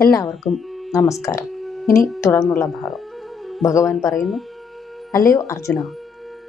എല്ലാവർക്കും നമസ്കാരം. ഇനി തുടർന്നുള്ള ഭാഗം. ഭഗവാൻ പറയുന്നു അല്ലയോ അർജുന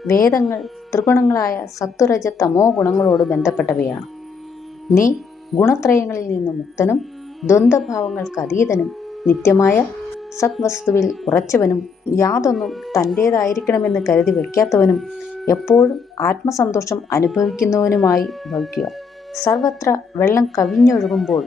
വേദങ്ങൾ ത്രിഗുണങ്ങളായ സത്വരജ തമോ ഗുണങ്ങളോട് ബന്ധപ്പെട്ടവയാണ്. നീ ഗുണത്രയങ്ങളിൽ നിന്ന് മുക്തനും ദ്വന്ദ്ഭാവങ്ങൾക്ക് അതീതനും നിത്യമായ സത്വസ്തുവിൽ ഉറച്ചവനും യാതൊന്നും തന്റേതായിരിക്കണമെന്ന് കരുതി വയ്ക്കാത്തവനും എപ്പോഴും ആത്മസന്തോഷം അനുഭവിക്കുന്നവനുമായി ഭവിക്കുക. സർവത്ര വെള്ളം കവിഞ്ഞൊഴുകുമ്പോൾ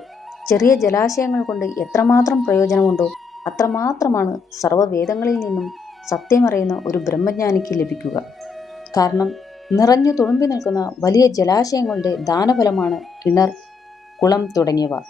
ചെറിയ ജലാശയങ്ങൾ കൊണ്ട് എത്രമാത്രം പ്രയോജനമുണ്ടോ അത്രമാത്രമാണ് സർവവേദങ്ങളിൽ നിന്നും സത്യമറിയുന്ന ഒരു ബ്രഹ്മജ്ഞാനിക്ക് ലഭിക്കുക. കാരണം നിറഞ്ഞു തുളുമ്പി നിൽക്കുന്ന വലിയ ജലാശയങ്ങളുടെ ദാനഫലമാണ് കിണർ കുളം തുടങ്ങിയവ.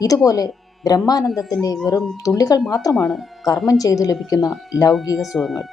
ഇതുപോലെ ബ്രഹ്മാനന്ദത്തിന്റെ വെറും തുള്ളികൾ മാത്രമാണ് കർമ്മം ചെയ്തു ലഭിക്കുന്ന ലൗകിക സുഖങ്ങൾ.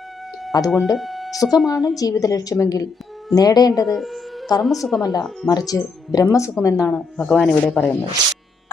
അതുകൊണ്ട് സുഖമാണ് ജീവിത ലക്ഷ്യമെങ്കിൽ നേടേണ്ടത് കർമ്മസുഖമല്ല മറിച്ച് ബ്രഹ്മസുഖമെന്നാണ് ഭഗവാൻ ഇവിടെ പറയുന്നത്.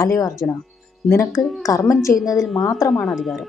അല്ലയോ അർജുന? നിനക്ക് കർമ്മം ചെയ്യുന്നതിൽ മാത്രമാണ് അധികാരം.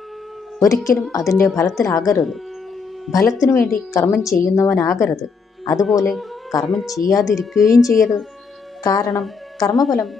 ഒരിക്കലും അതിന്റെ ഫലത്തിലാകരുത്. ഫലത്തിനു വേണ്ടി കർമ്മം ചെയ്യുന്നവനാകരുത്. അതുപോലെ കർമ്മം ചെയ്യാതിരിക്കുകയും ചെയ്യരുത്. കാരണം കർമ്മഫലം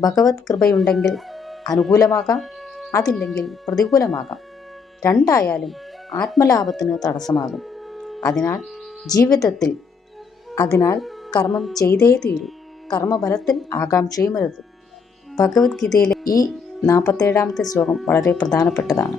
ഭഗവത് കൃപയുണ്ടെങ്കിൽ അനുകൂലമാകാം അതില്ലെങ്കിൽ പ്രതികൂലമാകാം. രണ്ടായാലും ആത്മലാഭത്തിന് തടസ്സമാകും. അതിനാൽ ജീവിതത്തിൽ അതിനാൽ കർമ്മം ചെയ്തേ തീരൂ. കർമ്മഫലത്തിൽ ആകാംക്ഷയുമരുത് ഭഗവത്ഗീതയിലെ ഈ നാൽപ്പത്തേഴാമത്തെ ശ്ലോകം വളരെ പ്രധാനപ്പെട്ടതാണ്.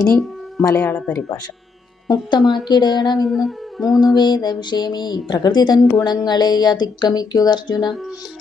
ഇനി മലയാള പരിഭാഷ. മുക്തമാക്കിയിടണമെന്ന് മൂന്ന് വേദ വിഷയമേ പ്രകൃതി തൻ ഗുണങ്ങളെ അതിക്രമിക്കുക അർജുന.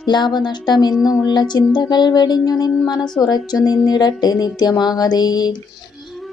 ലാഭനഷ്ടമെന്നുള്ള ചിന്തകൾ വെടിഞ്ഞു നിൻ മനസ്സുറച്ചു നിന്നിടട്ടെ നിത്യമാകതയിൽ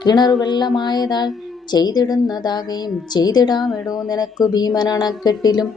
കിണറു വെള്ളമായതാൽ ചെയ്തിടുന്നതാകെയും ചെയ്തിടാമിടോ നിനക്കു ഭീമനണക്കെട്ടിലും.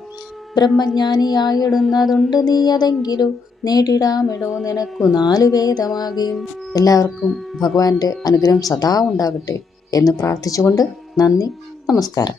ബ്രഹ്മജ്ഞാനിയായിടുന്നതുണ്ട് നീ അതെങ്കിലോ നേടിടാമിടോ നിനക്കു നാലു വേദമാകെയും എല്ലാവർക്കും ഭഗവാന്റെ അനുഗ്രഹം സദാ ഉണ്ടാകട്ടെ എന്ന് പ്രാർത്ഥിച്ചുകൊണ്ട് നന്ദി നമസ്കാരം.